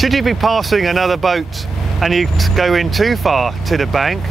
Should you be passing another boat and you go in too far to the bank,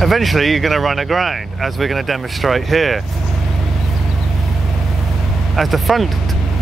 eventually you're going to run aground, as we're going to demonstrate here. As the front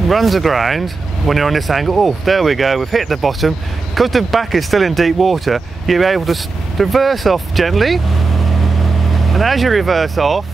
runs aground, when you're on this angle, oh, there we go, we've hit the bottom. Because the back is still in deep water, you're able to reverse off gently. And as you reverse off,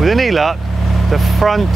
with any luck, the front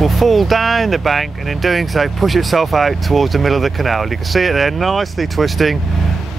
will fall down the bank and in doing so push itself out towards the middle of the canal. You can see it there nicely twisting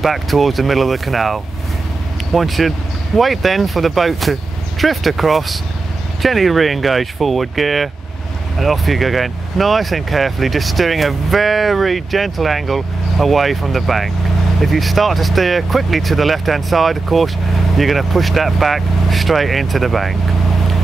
back towards the middle of the canal. Once you wait then for the boat to drift across, gently re-engage forward gear and off you go again, nice and carefully, just steering a very gentle angle away from the bank. If you start to steer quickly to the left hand side, of course, you're going to push that back straight into the bank.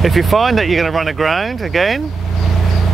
If you find that you're going to run aground again,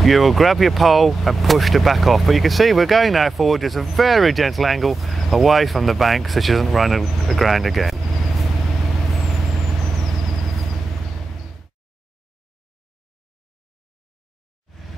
you will grab your pole and push the back off. But you can see we're going now forward just a very gentle angle away from the bank so she doesn't run aground again.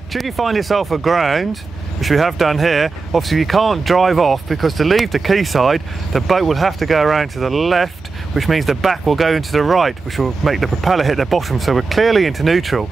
Should you find yourself aground, which we have done here, obviously you can't drive off because to leave the quayside, the boat will have to go around to the left, which means the back will go into the right, which will make the propeller hit the bottom, so we're clearly into neutral.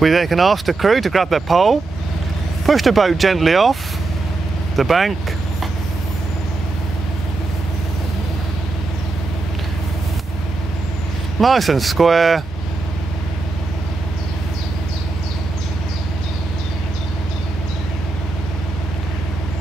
We then can ask the crew to grab their pole, push the boat gently off the bank, nice and square,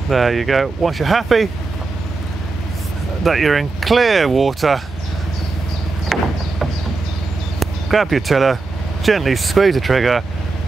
There you go. Once you're happy that you're in clear water, grab your tiller, Gently squeeze the trigger,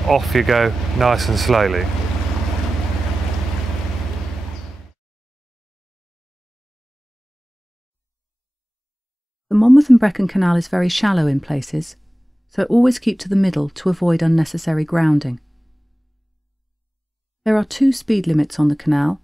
off you go, nice and slowly. The Monmouth and Brecon Canal is very shallow in places, so always keep to the middle to avoid unnecessary grounding. There are two speed limits on the canal.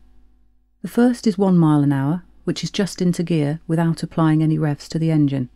The first is one mile an hour, which is just into gear without applying any revs to the engine.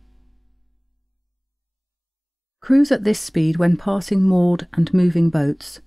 Cruise at this speed when passing moored and moving boats,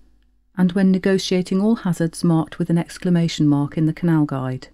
and when negotiating all hazards marked with an exclamation mark in the canal guide.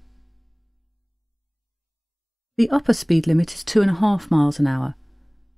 The upper speed limit is two and a half miles an hour.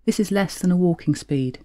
This is less than a walking speed.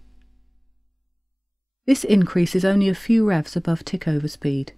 This increase is only a few revs above tick-over speed.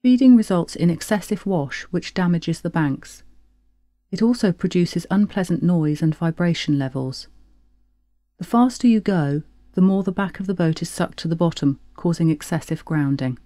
Speeding results in excessive wash which damages the banks. It also produces unpleasant noise and vibration levels. The faster you go, the more the back of the boat is sucked to the bottom, causing excessive grounding.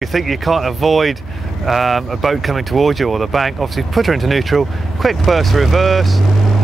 You think you can't avoid um, a boat coming towards you or the bank, obviously put her into neutral, quick burst reverse,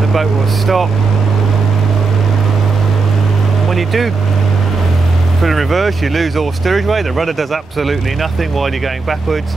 the boat will stop. When you do put in reverse, you lose all steerage way, the rudder does absolutely nothing while you're going backwards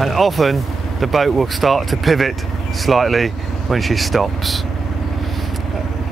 and often the boat will start to pivot slightly when she stops.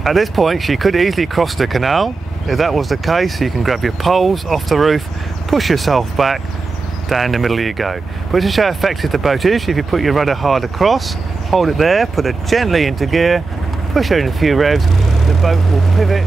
At this point she could easily cross the canal. If that was the case you can grab your poles off the roof, push yourself back, down the middle you go. But to show how effective the boat is, if you put your rudder hard across, hold it there, put it gently into gear, push her in a few revs, the boat will pivot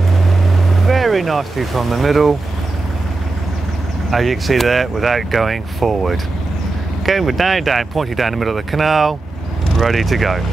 very nicely from the middle, as you can see there, without going forward. Again, we're down, down, pointing down the middle of the canal, ready to go.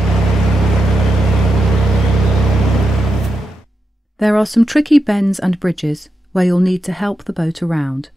There are some tricky bends and bridges where you'll need to help the boat around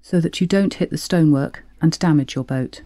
so that you don't hit the stonework and damage your boat.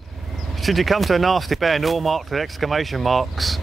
Should you come to a nasty bend all marked with exclamation marks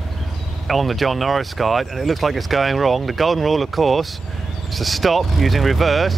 on the John Norris guide and it looks like it's going wrong, the golden rule of course is to stop using reverse,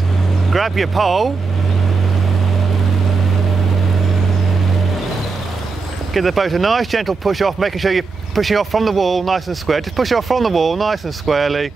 grab your pole Give the boat a nice gentle push off, making sure you're pushing off from the wall nice and square. Just push off from the wall nice and squarely.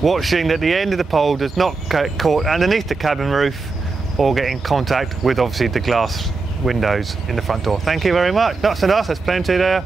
Watching that the end of the pole does not get caught underneath the cabin roof or get in contact with obviously the glass windows in the front door. Thank you very much. Nuts and us, there's plenty there.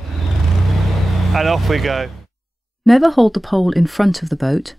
And off we go. Never hold the pole in front of the boat.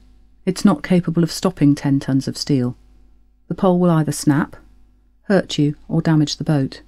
It's not capable of stopping 10 tons of steel. The pole will either snap hurt you, or damage the boat.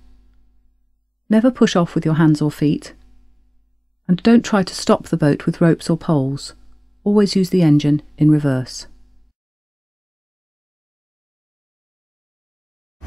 Never push off with your hands or feet. And don't try to stop the boat with ropes or poles, Always use the engine in reverse.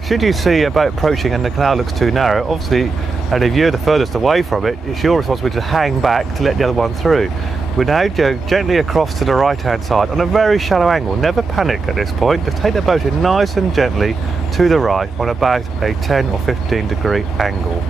Should you see a boat approaching and the canal looks too narrow, obviously, and if you're the furthest away from it, it's your responsibility to hang back to let the other one through. We now go gently across to the right hand side on a very shallow angle. Never panic at this point, just take the boat in nice and gently to the right on about a 10 or 15 degree angle.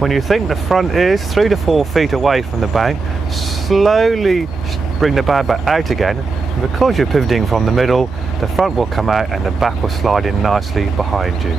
When you think the front is three to four feet away from the bank, slowly bring the bow back out again. And because you're pivoting from the middle, the front will come out and the back will slide in nicely behind you.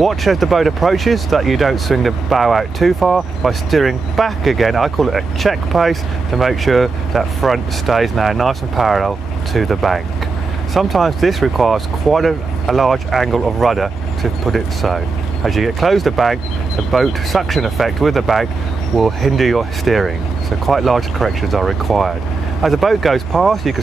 Watch as the boat approaches that you don't swing the bow out too far by steering back again. I call it a check pace to make sure that front stays now nice and parallel to the bank. Sometimes this requires quite a, a large angle of rudder to put it so. As you get close to the bank, the boat suction effect with the bank will hinder your steering, so quite large corrections are required. As the boat goes past, you can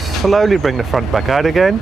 slowly bring the front back out again,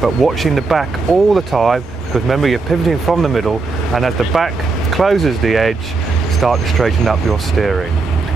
but watching the back all the time because remember you're pivoting from the middle and as the back closes the edge start to straighten up your steering.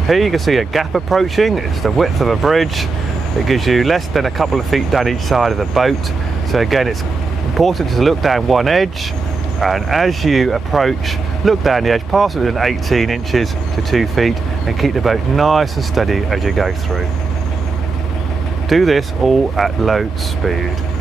Here you can see a gap approaching, it's the width of a bridge, it gives you less than a couple of feet down each side of the boat so again it's important to look down one edge and as you approach look down the edge pass it within 18 inches to 2 feet and keep the boat nice and steady as you go through. Do this all at low speed.